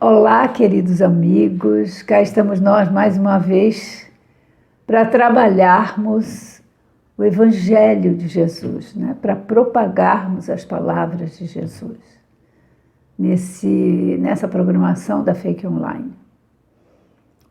Olá, queridos amigos, cá estamos nós mais uma vez para trabalharmos o Evangelho de Jesus, né? para propagarmos as palavras de Jesus nesse, nessa programação da Fake Online.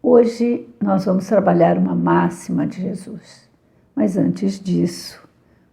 Hoje nós vamos trabalhar uma máxima de Jesus, mas antes disso,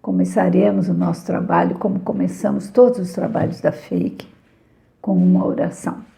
começaremos o nosso trabalho como começamos todos os trabalhos da Fake, com uma oração.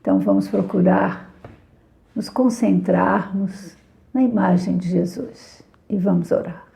Então vamos procurar nos concentrarmos na imagem de Jesus e vamos orar.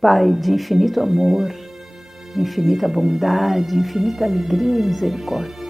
Pai de infinito amor, infinita bondade, infinita alegria e misericórdia.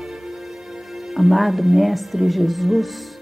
Amado Mestre Jesus,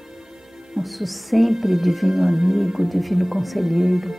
nosso sempre divino amigo, divino conselheiro,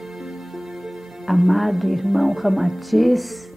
amado irmão Ramatiz,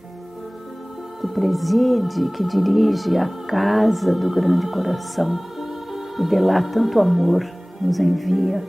preside, que dirige a casa do grande coração e de lá tanto amor nos envia,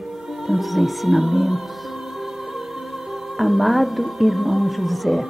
tantos ensinamentos. Amado irmão José,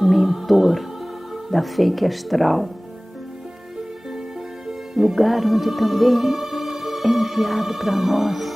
mentor da fake astral, lugar onde também é enviado para nós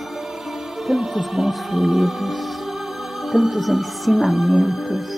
tantos bons fluidos, tantos ensinamentos,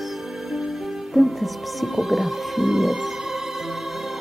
tantas psicografias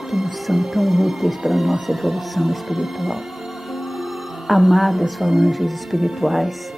que nos são tão úteis para a nossa evolução espiritual. Amadas falanges espirituais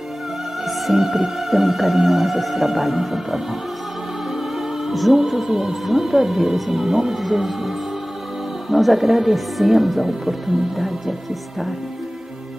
que sempre tão carinhosas trabalham junto a nós. Juntos louvando a Deus em nome de Jesus, nós agradecemos a oportunidade de aqui estar.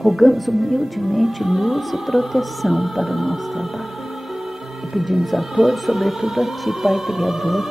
Rogamos humildemente luz e proteção para o nosso trabalho pedimos a todos, sobretudo a Ti, Pai Criador,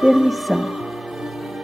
permissão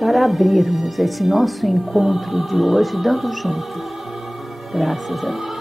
para abrirmos esse nosso encontro de hoje dando juntos. Graças a Deus.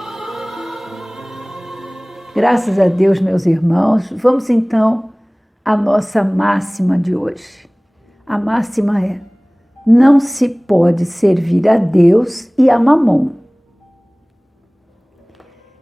Graças a Deus, meus irmãos. Vamos então à nossa máxima de hoje. A máxima é: não se pode servir a Deus e a Mamon.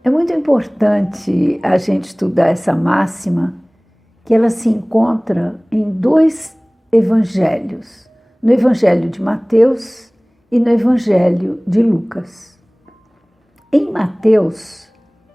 É muito importante a gente estudar essa máxima, que ela se encontra em dois evangelhos, no Evangelho de Mateus e no Evangelho de Lucas. Em Mateus,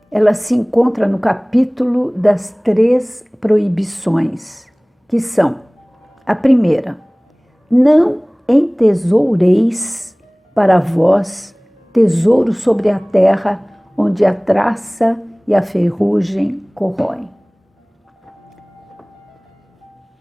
ela se encontra no capítulo das três proibições, que são: a primeira, não entesoureis para vós tesouro sobre a terra onde a traça e a ferrugem corroem.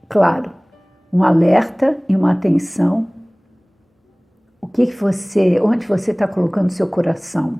Claro, um alerta e uma atenção. O que você, onde você está colocando seu coração?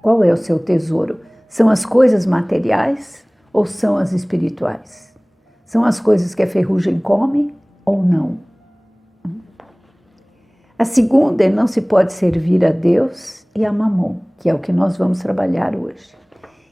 Qual é o seu tesouro? São as coisas materiais ou são as espirituais? São as coisas que a ferrugem come ou não? A segunda é não se pode servir a Deus e a mamon, que é o que nós vamos trabalhar hoje.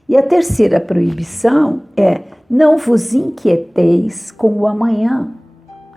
E a terceira proibição é: não vos inquieteis com o amanhã,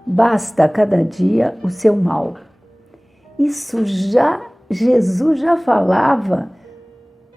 basta a cada dia o seu mal. Isso já, Jesus já falava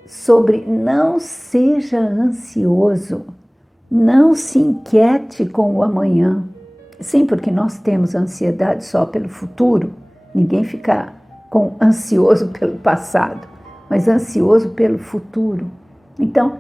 sobre não seja ansioso, não se inquiete com o amanhã. Sim, porque nós temos ansiedade só pelo futuro, ninguém fica com ansioso pelo passado, mas ansioso pelo futuro. Então,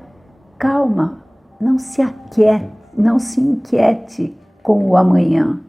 calma, não se aquiete, não se inquiete com o amanhã.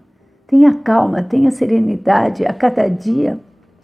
Tenha calma, tenha serenidade. A cada dia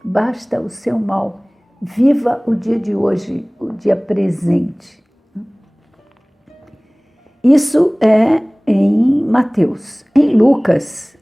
basta o seu mal. Viva o dia de hoje, o dia presente. Isso é em Mateus. Em Lucas,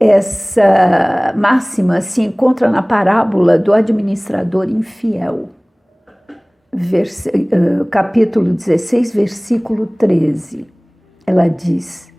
essa máxima se encontra na parábola do administrador infiel, eh, capítulo 16, versículo 13. Ela diz: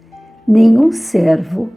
Nenhum servo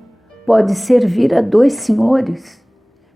pode servir a dois senhores,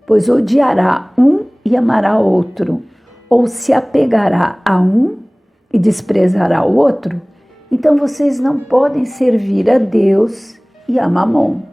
pois odiará um e amará outro, ou se apegará a um e desprezará o outro. Então vocês não podem servir a Deus e a Mamon.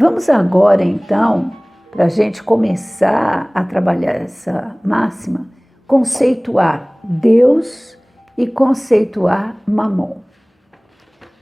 Vamos agora, então, para a gente começar a trabalhar essa máxima, conceituar Deus e conceituar Mamon.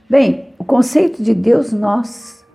Bem, o conceito de Deus nós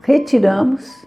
retiramos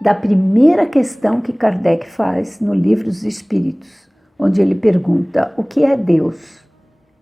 da primeira questão que Kardec faz no Livro dos Espíritos, onde ele pergunta: o que é Deus?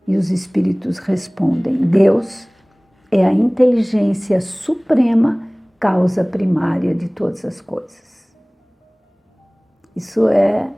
E os espíritos respondem: Deus é a inteligência suprema, causa primária de todas as coisas. Isso é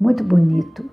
muito bonito.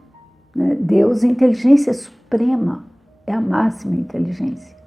Né? Deus, inteligência suprema, é a máxima inteligência.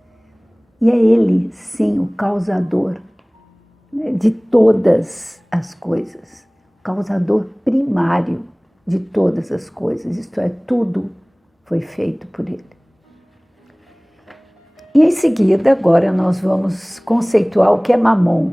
E é Ele, sim, o causador né, de todas as coisas, causador primário de todas as coisas, isto é, tudo foi feito por Ele. E em seguida, agora nós vamos conceituar o que é mamon,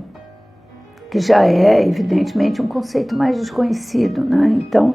que já é, evidentemente, um conceito mais desconhecido, né? Então,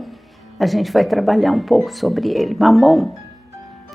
a gente vai trabalhar um pouco sobre ele. Mamon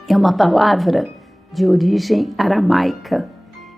é uma palavra de origem aramaica,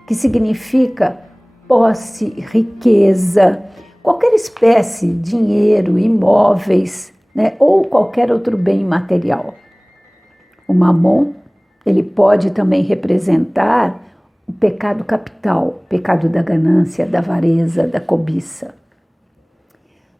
que significa posse, riqueza, qualquer espécie, dinheiro, imóveis, né, ou qualquer outro bem material. O mamon, ele pode também representar o pecado capital, o pecado da ganância, da avareza, da cobiça.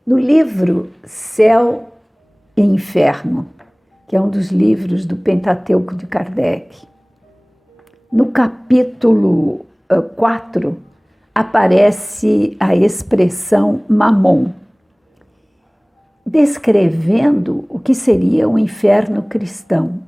No livro Céu e Inferno, que é um dos livros do Pentateuco de Kardec. No capítulo 4 uh, aparece a expressão mamon, descrevendo o que seria o inferno cristão.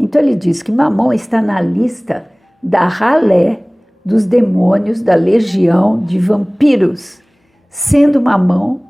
Então ele diz que mamon está na lista da ralé dos demônios da legião de vampiros, sendo mamon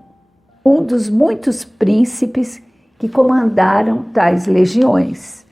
um dos muitos príncipes que comandaram tais legiões,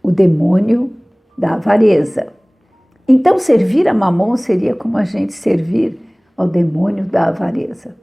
o demônio da avareza. Então, servir a Mamon seria como a gente servir ao demônio da avareza.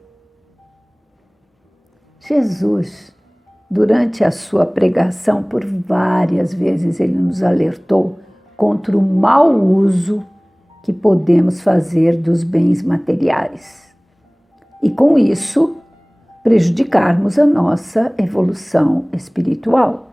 Jesus, durante a sua pregação, por várias vezes ele nos alertou contra o mau uso que podemos fazer dos bens materiais. E com isso, prejudicarmos a nossa evolução espiritual.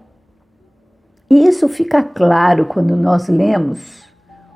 E isso fica claro quando nós lemos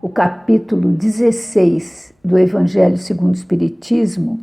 o capítulo 16 do Evangelho segundo o Espiritismo,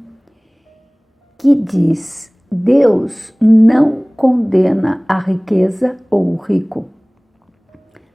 que diz: Deus não condena a riqueza ou o rico,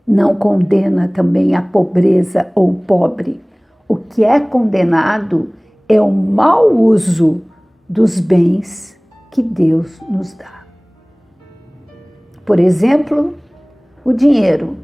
não condena também a pobreza ou o pobre. O que é condenado é o mau uso dos bens que Deus nos dá. Por exemplo, o dinheiro.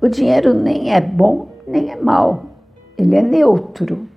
O dinheiro nem é bom nem é mal, ele é neutro.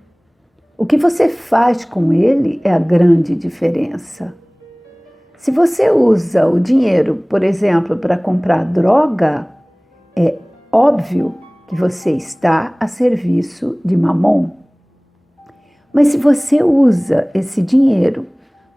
O que você faz com ele é a grande diferença. Se você usa o dinheiro, por exemplo, para comprar droga, é óbvio que você está a serviço de mamon. Mas se você usa esse dinheiro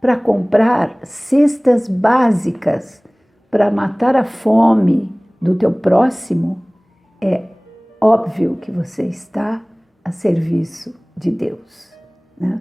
para comprar cestas básicas para matar a fome do teu próximo, é óbvio que você está a serviço de Deus. Né?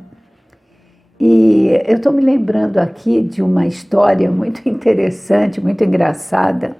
E eu estou me lembrando aqui de uma história muito interessante, muito engraçada,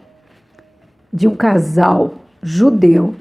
de um casal judeu.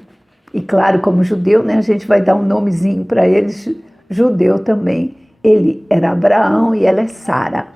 E claro, como judeu, né, a gente vai dar um nomezinho para eles, judeu também ele era Abraão e ela é Sara.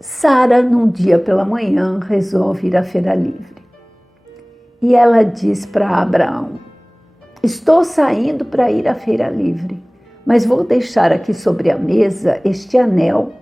Sara, num dia pela manhã, resolve ir à feira livre. E ela diz para Abraão: Estou saindo para ir à feira livre, mas vou deixar aqui sobre a mesa este anel,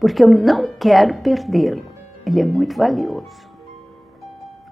porque eu não quero perdê-lo. Ele é muito valioso.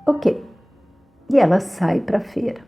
Ok. E ela sai para a feira.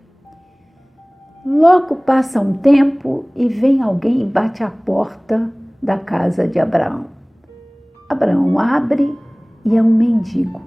Logo passa um tempo e vem alguém e bate a porta da casa de Abraão. Abraão abre e é um mendigo.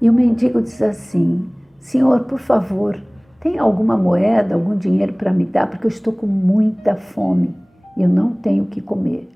E o mendigo diz assim: Senhor, por favor, tem alguma moeda, algum dinheiro para me dar, porque eu estou com muita fome e eu não tenho o que comer.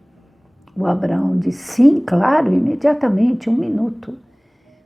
O Abraão diz: Sim, claro, imediatamente, um minuto.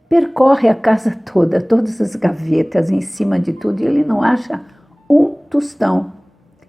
Percorre a casa toda, todas as gavetas, em cima de tudo, e ele não acha um tostão.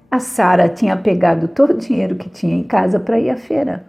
A Sara tinha pegado todo o dinheiro que tinha em casa para ir à feira.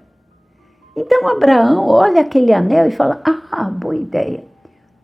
Então Abraão olha aquele anel e fala: Ah, boa ideia.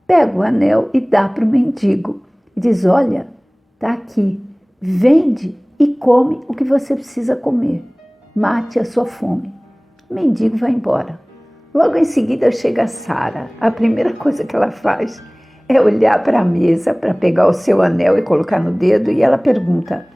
Pega o anel e dá para o mendigo. E diz: Olha, está aqui, vende e come o que você precisa comer. mate a sua fome. O mendigo vai embora. Logo em seguida chega Sara. A primeira coisa que ela faz é olhar para a mesa para pegar o seu anel e colocar no dedo e ela pergunta: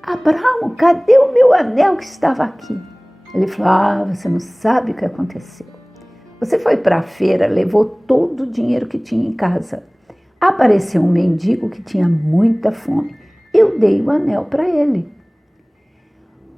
Abraão, cadê o meu anel que estava aqui? Ele falou: Ah, você não sabe o que aconteceu. Você foi para a feira, levou todo o dinheiro que tinha em casa. Apareceu um mendigo que tinha muita fome. Eu dei o anel para ele.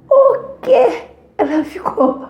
O quê? Ela ficou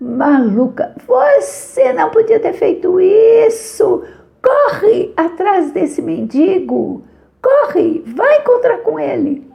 maluca. Você não podia ter feito isso. Corre atrás desse mendigo. Corre, vai encontrar com ele.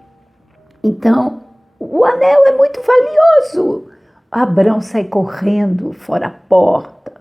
Então, o anel é muito valioso. Abrão sai correndo fora a porta.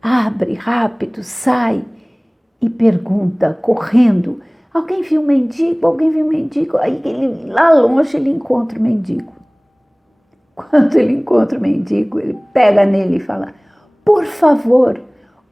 Abre rápido, sai e pergunta, correndo: Alguém viu um mendigo? Alguém viu um mendigo? Aí ele, lá longe ele encontra o mendigo. Quando ele encontra o mendigo, ele pega nele e fala: Por favor,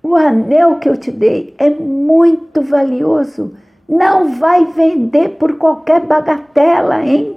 o anel que eu te dei é muito valioso. Não vai vender por qualquer bagatela, hein?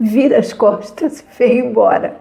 Vira as costas e vem embora.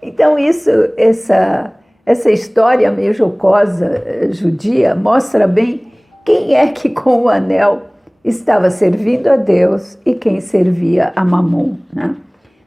Então isso, essa, essa história meio jocosa eh, judia mostra bem quem é que com o anel estava servindo a Deus e quem servia a Mamon. Né?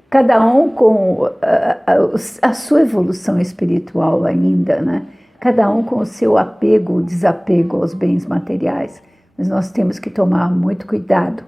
Cada um com a, a, a, sua evolução espiritual ainda, né? cada um com o seu apego, desapego aos bens materiais. Mas nós temos que tomar muito cuidado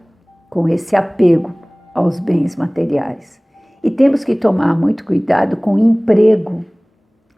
com esse apego aos bens materiais. E temos que tomar muito cuidado com o emprego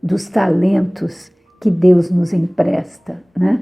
dos talentos que Deus nos empresta, né?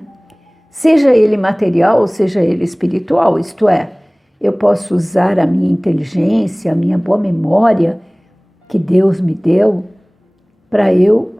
Seja ele material ou seja ele espiritual, isto é, eu posso usar a minha inteligência, a minha boa memória que Deus me deu para eu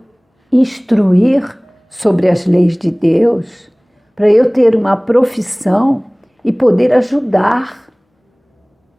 instruir sobre as leis de Deus, para eu ter uma profissão e poder ajudar,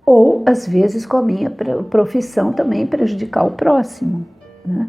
ou às vezes com a minha profissão também prejudicar o próximo. Né?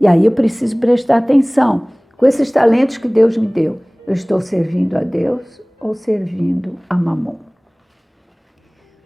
E aí eu preciso prestar atenção com esses talentos que Deus me deu. Eu estou servindo a Deus ou servindo a Mamon?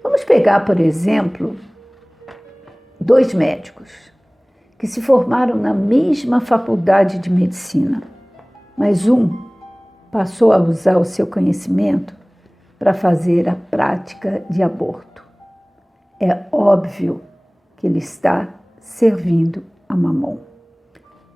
Vamos pegar, por exemplo, dois médicos que se formaram na mesma faculdade de medicina, mas um passou a usar o seu conhecimento para fazer a prática de aborto. É óbvio que ele está servindo a mamon.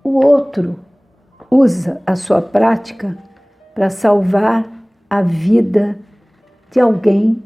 O outro usa a sua prática para salvar a vida de alguém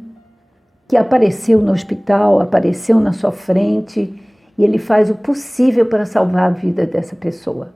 que apareceu no hospital, apareceu na sua frente e ele faz o possível para salvar a vida dessa pessoa.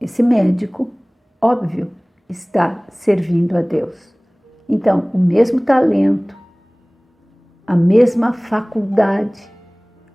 Esse médico, óbvio, está servindo a Deus. Então, o mesmo talento, a mesma faculdade,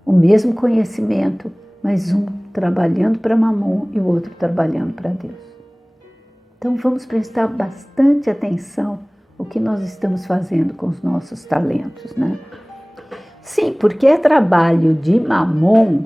o mesmo conhecimento, mas um trabalhando para Mamon e o outro trabalhando para Deus. Então, vamos prestar bastante atenção o que nós estamos fazendo com os nossos talentos, né? Sim, porque é trabalho de Mamon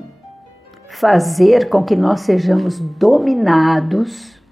fazer com que nós sejamos dominados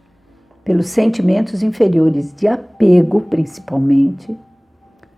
pelos sentimentos inferiores de apego, principalmente,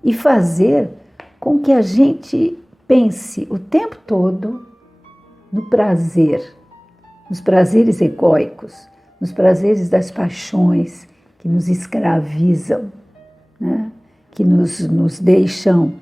e fazer com que a gente pense o tempo todo no prazer, nos prazeres egóicos, nos prazeres das paixões que nos escravizam, né? que nos, nos deixam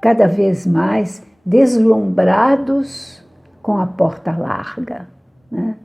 cada vez mais deslumbrados com a porta larga, né?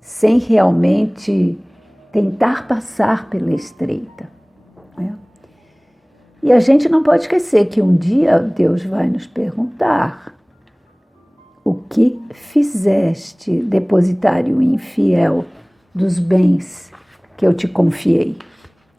sem realmente tentar passar pela estreita. Né? E a gente não pode esquecer que um dia Deus vai nos perguntar o que fizeste, depositário infiel dos bens que eu te confiei.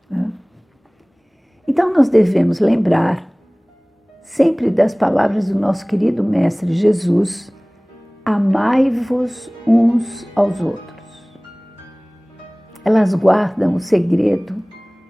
Né? Então nós devemos lembrar sempre das palavras do nosso querido Mestre Jesus: amai-vos uns aos outros elas guardam o segredo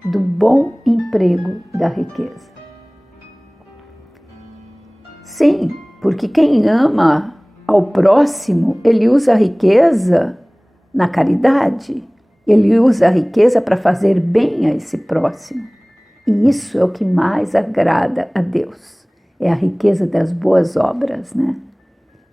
do bom emprego da riqueza. Sim, porque quem ama ao próximo, ele usa a riqueza na caridade, ele usa a riqueza para fazer bem a esse próximo. E isso é o que mais agrada a Deus, é a riqueza das boas obras, né?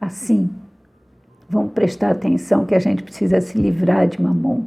Assim, Vamos prestar atenção que a gente precisa se livrar de mamon,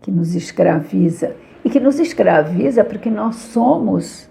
que nos escraviza. E que nos escraviza porque nós somos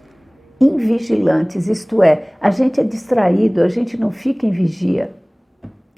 invigilantes, isto é, a gente é distraído, a gente não fica em vigia.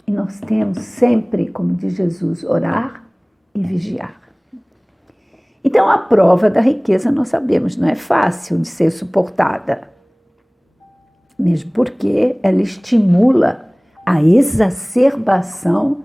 E nós temos sempre, como diz Jesus, orar e vigiar. Então, a prova da riqueza, nós sabemos, não é fácil de ser suportada, mesmo porque ela estimula a exacerbação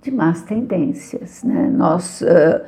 de más tendências. Né? Nosso uh,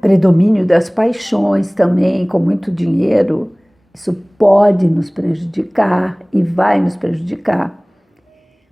predomínio das paixões também, com muito dinheiro, isso pode nos prejudicar e vai nos prejudicar.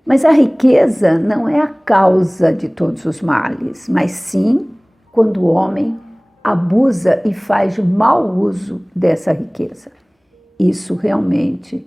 Mas a riqueza não é a causa de todos os males, mas sim quando o homem abusa e faz mau uso dessa riqueza. Isso realmente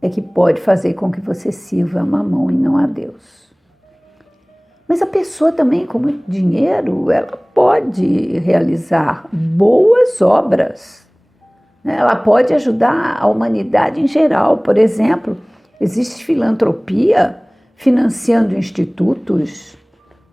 é que pode fazer com que você sirva a mamão e não a Deus. Mas a pessoa também, com muito dinheiro, ela pode realizar boas obras. Né? Ela pode ajudar a humanidade em geral. Por exemplo, existe filantropia financiando institutos,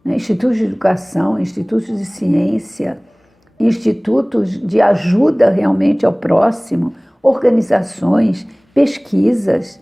né? institutos de educação, institutos de ciência, institutos de ajuda realmente ao próximo, organizações, pesquisas.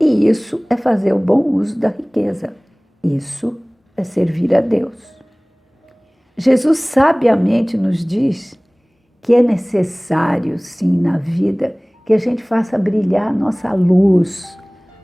E isso é fazer o bom uso da riqueza. Isso é servir a Deus. Jesus sabiamente nos diz que é necessário, sim, na vida, que a gente faça brilhar a nossa luz.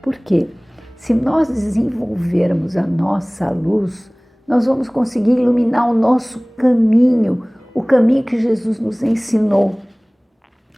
Por quê? Se nós desenvolvermos a nossa luz, nós vamos conseguir iluminar o nosso caminho, o caminho que Jesus nos ensinou.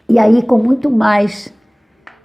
E aí, com muito mais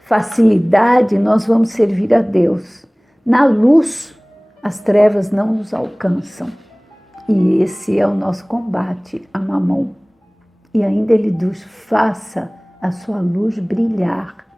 facilidade, nós vamos servir a Deus. Na luz, as trevas não nos alcançam. E esse é o nosso combate a mamão. E ainda ele diz: faça a sua luz brilhar.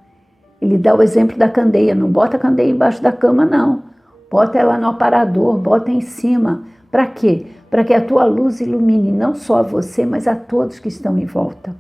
Ele dá o exemplo da candeia: não bota a candeia embaixo da cama, não. Bota ela no aparador, bota em cima. Para quê? Para que a tua luz ilumine não só a você, mas a todos que estão em volta.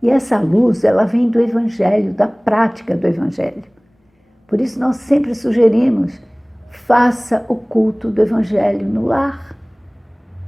E essa luz, ela vem do Evangelho, da prática do Evangelho. Por isso nós sempre sugerimos, faça o culto do Evangelho no lar.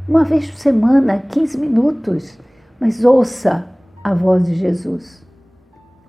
Uma vez por semana, 15 minutos, mas ouça a voz de Jesus.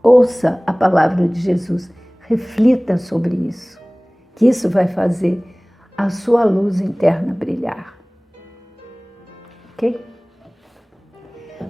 Ouça a palavra de Jesus. Reflita sobre isso, que isso vai fazer a sua luz interna brilhar. Ok?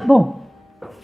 Bom,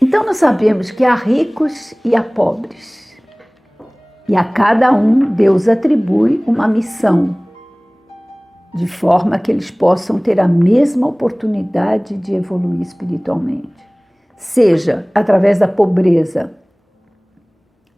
então nós sabemos que há ricos e há pobres. E a cada um Deus atribui uma missão, de forma que eles possam ter a mesma oportunidade de evoluir espiritualmente. Seja através da pobreza,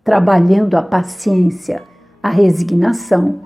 trabalhando a paciência, a resignação,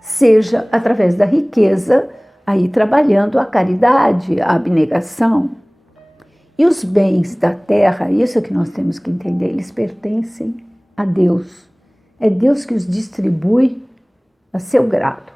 seja através da riqueza, aí trabalhando a caridade, a abnegação. E os bens da terra, isso é que nós temos que entender, eles pertencem a Deus. É Deus que os distribui a seu grado.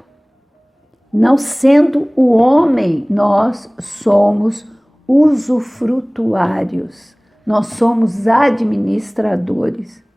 Não sendo o homem, nós somos usufrutuários, nós somos administradores.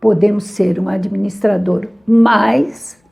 Podemos ser um administrador mais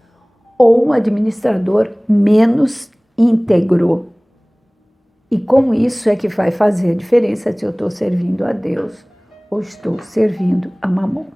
ou um administrador menos íntegro. E com isso é que vai fazer a diferença se eu estou servindo a Deus ou estou servindo a Mamon.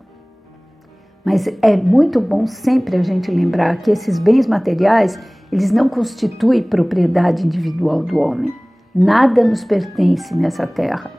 Mas é muito bom sempre a gente lembrar que esses bens materiais, eles não constituem propriedade individual do homem. Nada nos pertence nessa terra,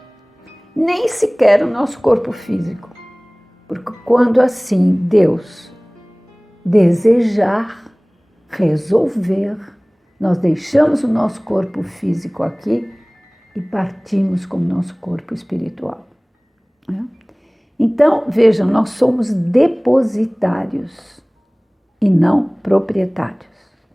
nem sequer o nosso corpo físico. Porque quando assim Deus desejar resolver, nós deixamos o nosso corpo físico aqui e partimos com o nosso corpo espiritual. Né? Então, vejam, nós somos depositários e não proprietários.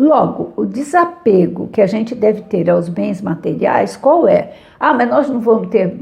Logo, o desapego que a gente deve ter aos bens materiais, qual é? Ah, mas nós não vamos ter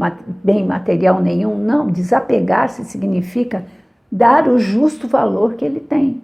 bem material nenhum. Não, desapegar-se significa dar o justo valor que ele tem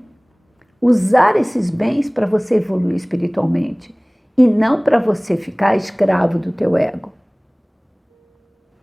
usar esses bens para você evoluir espiritualmente e não para você ficar escravo do teu ego.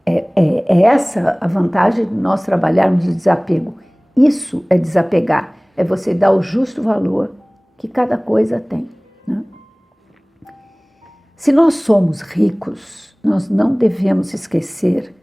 É, é, é, essa a vantagem de nós trabalharmos o desapego. Isso é desapegar, é você dar o justo valor que cada coisa tem. Né? Se nós somos ricos, nós não devemos esquecer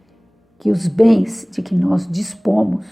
que os bens de que nós dispomos,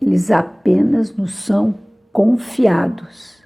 eles apenas nos são confiados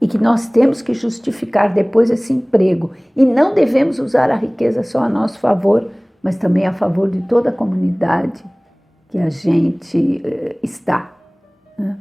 e que nós temos que justificar depois esse emprego. E não devemos usar a riqueza só a nosso favor, mas também a favor de toda a comunidade que a gente uh, está. Né?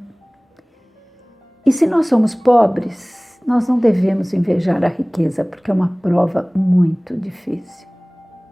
E se nós somos pobres, nós não devemos invejar a riqueza, porque é uma prova muito difícil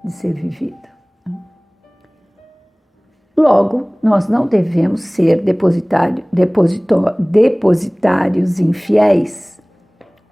de ser vivida. Logo, nós não devemos ser depositário, depositários infiéis,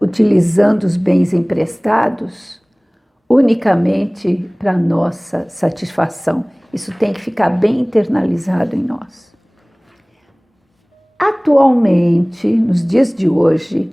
utilizando os bens emprestados unicamente para nossa satisfação. Isso tem que ficar bem internalizado em nós. Atualmente, nos dias de hoje,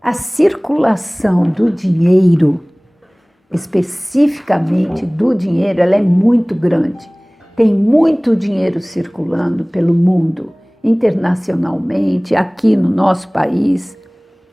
a circulação do dinheiro, especificamente do dinheiro, ela é muito grande. Tem muito dinheiro circulando pelo mundo, internacionalmente, aqui no nosso país,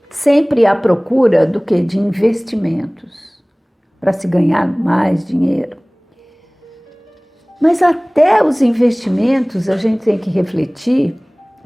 sempre à procura do que de investimentos para se ganhar mais dinheiro. Mas até os investimentos a gente tem que refletir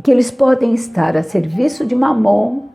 que eles podem estar a serviço de Mamon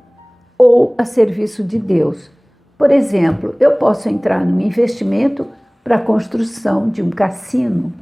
ou a serviço de Deus. Por exemplo, eu posso entrar num investimento para a construção de um cassino.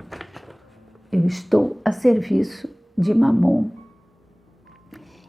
Eu estou a serviço de Mamon.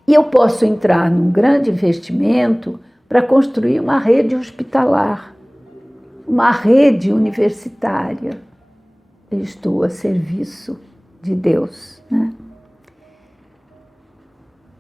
E eu posso entrar num grande investimento para construir uma rede hospitalar, uma rede universitária. Eu estou a serviço de Deus. Né?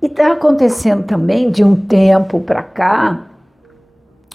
E está acontecendo também, de um tempo para cá,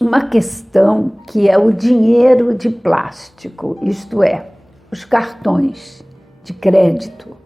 uma questão que é o dinheiro de plástico, isto é, os cartões de crédito,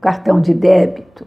cartão de débito.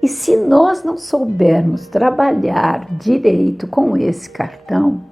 E se nós não soubermos trabalhar direito com esse cartão,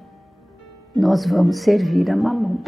nós vamos servir a mamão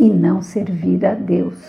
e não servir a Deus.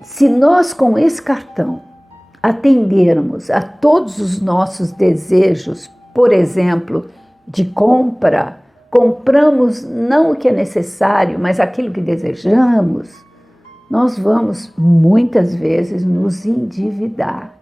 Se nós com esse cartão atendermos a todos os nossos desejos, por exemplo, de compra, compramos não o que é necessário, mas aquilo que desejamos, nós vamos muitas vezes nos endividar.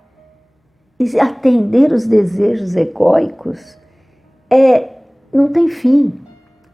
E atender os desejos egóicos é não tem fim.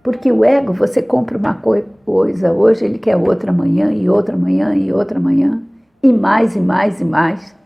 Porque o ego, você compra uma coisa hoje, ele quer outra amanhã, e outra amanhã, e outra amanhã, e mais, e mais, e mais.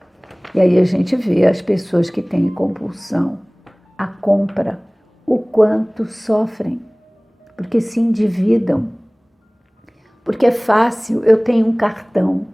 E aí a gente vê as pessoas que têm compulsão à compra, o quanto sofrem, porque se endividam. Porque é fácil, eu tenho um cartão,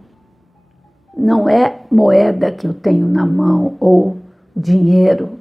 não é moeda que eu tenho na mão ou dinheiro.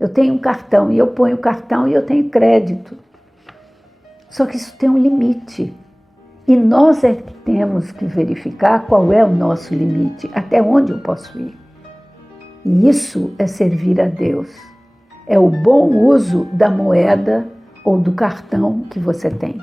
Eu tenho um cartão e eu ponho o cartão e eu tenho crédito. Só que isso tem um limite. E nós é que temos que verificar qual é o nosso limite, até onde eu posso ir. E isso é servir a Deus. É o bom uso da moeda ou do cartão que você tem.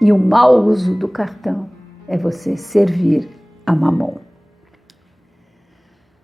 E o mau uso do cartão é você servir a mamon.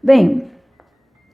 Bem,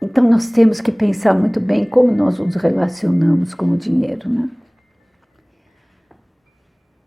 então nós temos que pensar muito bem como nós nos relacionamos com o dinheiro, né?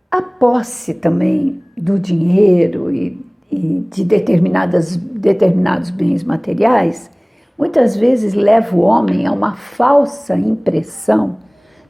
A posse também do dinheiro e, e de determinadas, determinados bens materiais muitas vezes leva o homem a uma falsa impressão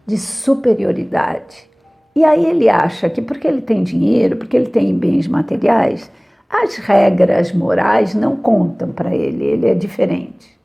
de superioridade. E aí ele acha que porque ele tem dinheiro, porque ele tem bens materiais, as regras morais não contam para ele, ele é diferente.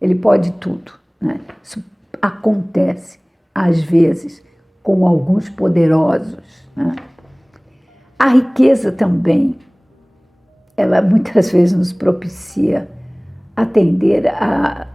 Ele pode tudo. Né? Isso acontece, às vezes, com alguns poderosos. Né? A riqueza também, ela muitas vezes nos propicia atender a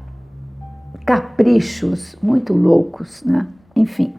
caprichos muito loucos, né? Enfim.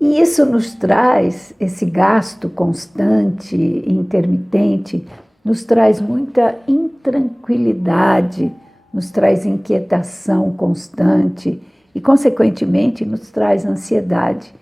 E isso nos traz, esse gasto constante, intermitente, nos traz muita intranquilidade, nos traz inquietação constante e, consequentemente, nos traz ansiedade,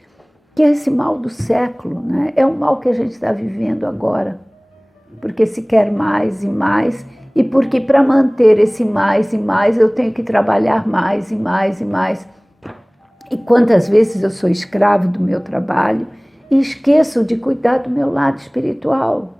que é esse mal do século, né? É o mal que a gente está vivendo agora, porque se quer mais e mais e porque para manter esse mais e mais eu tenho que trabalhar mais e mais e mais. E quantas vezes eu sou escravo do meu trabalho e esqueço de cuidar do meu lado espiritual,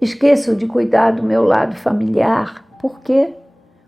esqueço de cuidar do meu lado familiar. Por quê?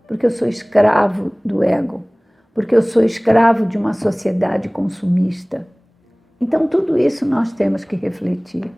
Porque eu sou escravo do ego, porque eu sou escravo de uma sociedade consumista. Então, tudo isso nós temos que refletir.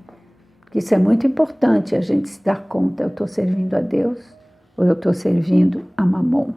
Isso é muito importante a gente se dar conta: eu estou servindo a Deus ou eu estou servindo a Mamon?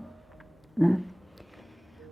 Né?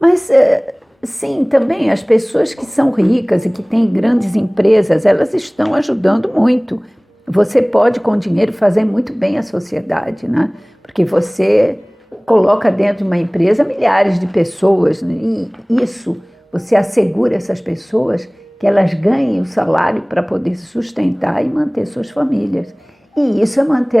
Mas, eh, sim, também as pessoas que são ricas e que têm grandes empresas, elas estão ajudando muito. Você pode, com dinheiro, fazer muito bem à sociedade, né? Porque você coloca dentro de uma empresa milhares de pessoas, né? e isso você assegura essas pessoas que elas ganhem o salário para poder sustentar e manter suas famílias. E isso é manter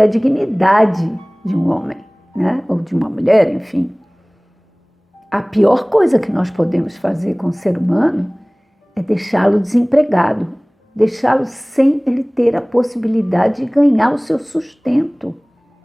a dignidade de um homem, né? ou de uma mulher, enfim. A pior coisa que nós podemos fazer com o ser humano é deixá-lo desempregado, deixá-lo sem ele ter a possibilidade de ganhar o seu sustento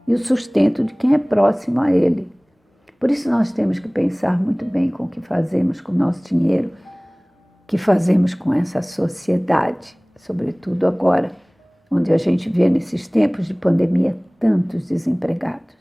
e o sustento de quem é próximo a ele. Por isso nós temos que pensar muito bem com o que fazemos com o nosso dinheiro, que fazemos com essa sociedade, sobretudo agora, onde a gente vê nesses tempos de pandemia tantos desempregados,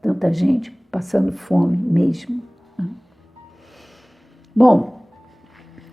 tanta gente passando fome mesmo. Né? Bom,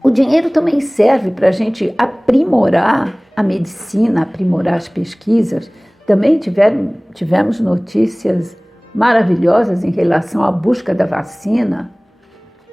o dinheiro também serve para a gente aprimorar a medicina, aprimorar as pesquisas. Também tiveram, tivemos notícias maravilhosas em relação à busca da vacina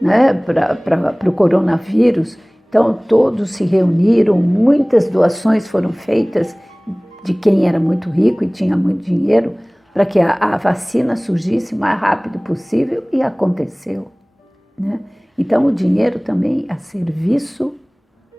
né, para o coronavírus. Então, todos se reuniram, muitas doações foram feitas de quem era muito rico e tinha muito dinheiro para que a, a, vacina surgisse o mais rápido possível e aconteceu. Né? Então, o dinheiro também a serviço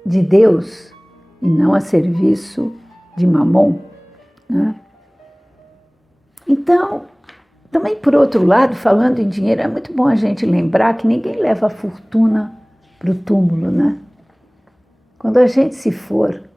de Deus e não a serviço de mamon. Né? Então, também, por outro lado, falando em dinheiro, é muito bom a gente lembrar que ninguém leva a fortuna para o túmulo, né? Quando a gente se for,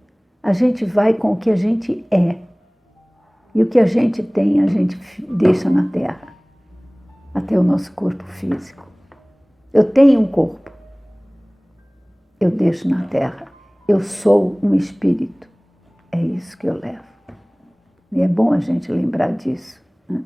a gente vai com o que a gente é. E o que a gente tem, a gente deixa na terra, até o nosso corpo físico. Eu tenho um corpo, eu deixo na terra. Eu sou um espírito. É isso que eu levo. E é bom a gente lembrar disso. Né?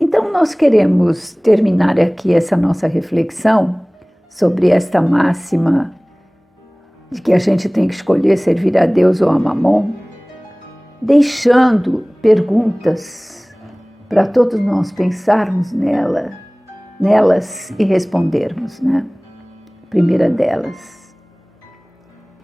Então, nós queremos terminar aqui essa nossa reflexão sobre esta máxima de que a gente tem que escolher servir a Deus ou a Mamon, deixando perguntas para todos nós pensarmos nela, nelas e respondermos, né? primeira delas.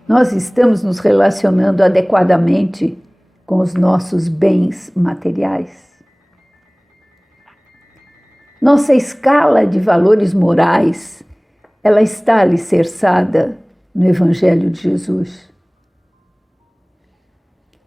Nós estamos nos relacionando adequadamente com os nossos bens materiais? Nossa escala de valores morais, ela está alicerçada no Evangelho de Jesus.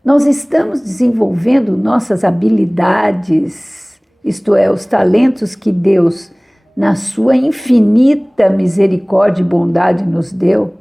Nós estamos desenvolvendo nossas habilidades, isto é, os talentos que Deus, na sua infinita misericórdia e bondade, nos deu.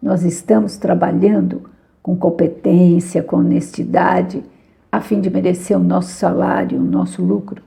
Nós estamos trabalhando com competência, com honestidade, a fim de merecer o nosso salário, o nosso lucro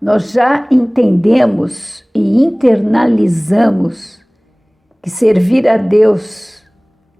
nós já entendemos e internalizamos que servir a Deus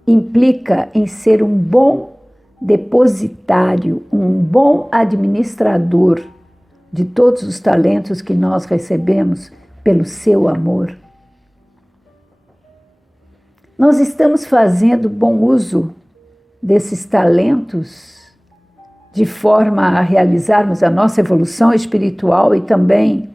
implica em ser um bom depositário, um bom administrador de todos os talentos que nós recebemos pelo seu amor. Nós estamos fazendo bom uso desses talentos de forma a realizarmos a nossa evolução espiritual e também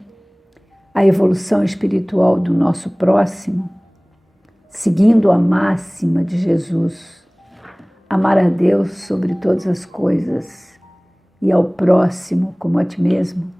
a evolução espiritual do nosso próximo, seguindo a máxima de Jesus: amar a Deus sobre todas as coisas e ao próximo como a ti mesmo.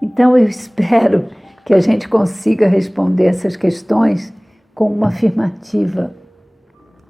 Então eu espero que a gente consiga responder essas questões com uma afirmativa.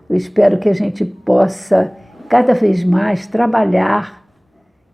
Eu espero que a gente possa cada vez mais trabalhar,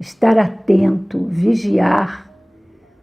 estar atento, vigiar,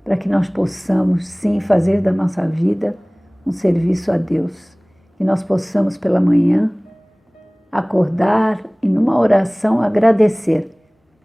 para que nós possamos sim fazer da nossa vida um serviço a Deus. Que nós possamos pela manhã acordar e numa oração agradecer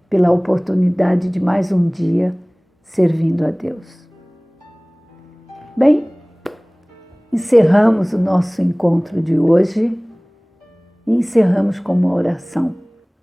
pela oportunidade de mais um dia servindo a Deus. Bem, encerramos o nosso encontro de hoje e encerramos com uma oração.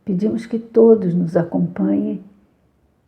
Pedimos que todos nos acompanhem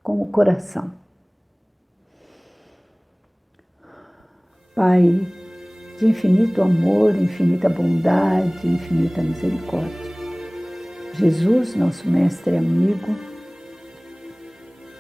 com o coração. Pai, de infinito amor, infinita bondade, infinita misericórdia. Jesus, nosso mestre e amigo,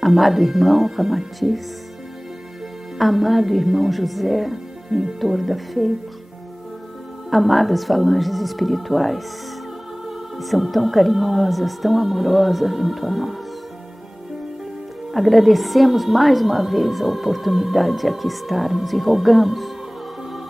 amado irmão Ramatiz, amado irmão José, mentor da FEIC, amadas falanges espirituais, que são tão carinhosas, tão amorosas junto a nós. Agradecemos mais uma vez a oportunidade de aqui estarmos e rogamos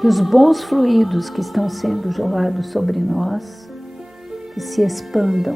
que os bons fluidos que estão sendo jorrados sobre nós, que se expandam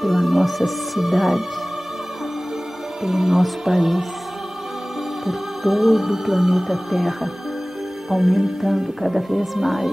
pela nossa cidade, pelo nosso país, por todo o planeta Terra, aumentando cada vez mais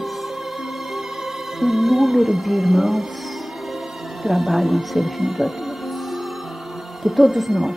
o número de irmãos que trabalham servindo a Deus. Que todos nós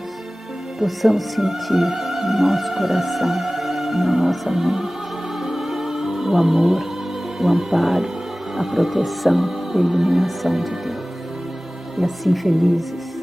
possamos sentir no nosso coração, na nossa mente, o amor, o amparo, a proteção e a iluminação de Deus. E assim felizes.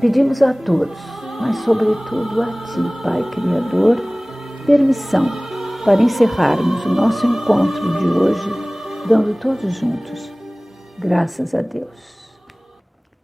Pedimos a todos, mas sobretudo a Ti, Pai Criador, permissão para encerrarmos o nosso encontro de hoje dando todos juntos, graças a Deus.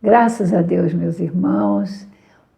Graças a Deus, meus irmãos,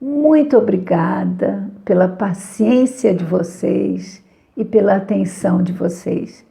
muito obrigada pela paciência de vocês e pela atenção de vocês.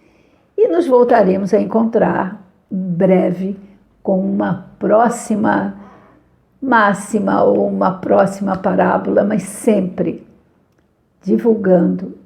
E nos voltaremos a encontrar breve com uma próxima máxima ou uma próxima parábola, mas sempre divulgando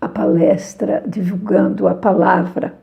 a palestra divulgando a palavra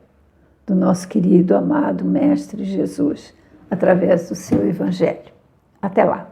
do nosso querido, amado Mestre Jesus através do seu Evangelho. Até lá!